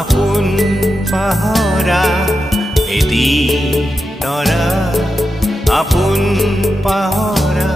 আপোন পাহৰা এটি তৰা আপোন পাহৰা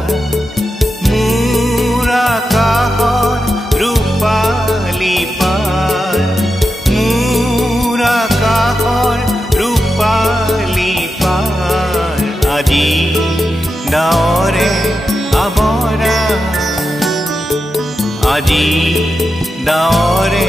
মোৰ আকাশৰ ৰূপালী পাৰ। মোৰ আকাশৰ ৰূপালী পাৰ। আজি ডাৱৰে আৱৰা। আজি ডাৱৰে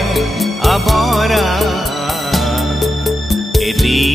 see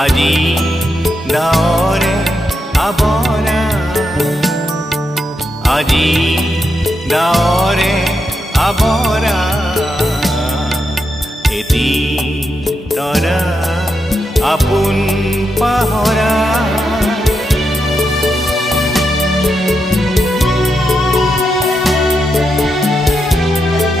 আজি ডাৱৰে আৱৰা আজি ডাৱৰে আৱৰা এটি তৰা আপোন পাহৰা মোৰ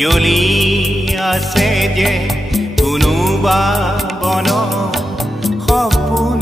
জ্বলি আছে যে কোনোবা বন সপোন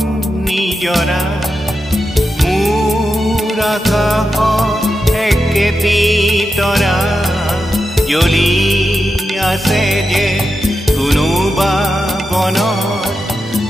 নিজৰা মোৰ আকাশত একেটি তৰা জ্বলি আছে যে কোনোবা বন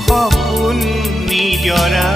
সপোন নিজৰা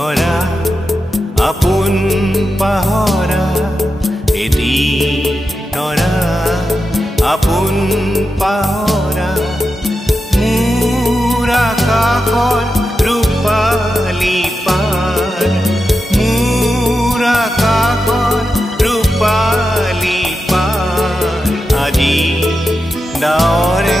داره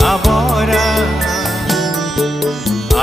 عباره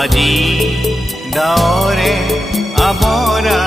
عجیب داره عباره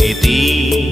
ایتی